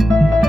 Música